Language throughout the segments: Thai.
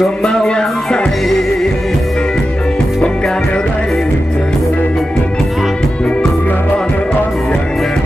ก็มาวางใส่ต้องการอะไรไม่เจอมาอ้อนอ้อนอย่างนั้น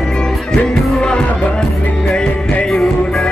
ถึงรู้ว่ามันยังไงยังไงอยู่นะ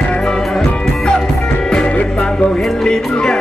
เปิดปากก็เห็นลิ้นไก่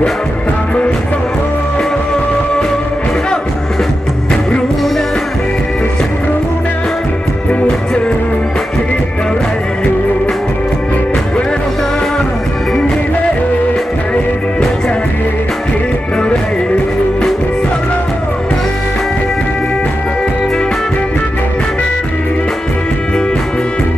well.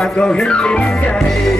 I go in the day.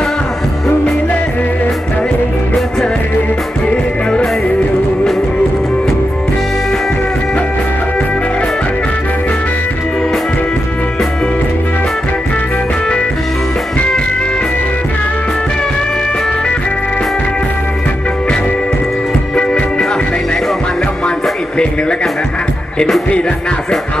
เพลงหนึ่งแล้วกันนะฮะ เห็นพี่ด้านหน้าเสื้อขาว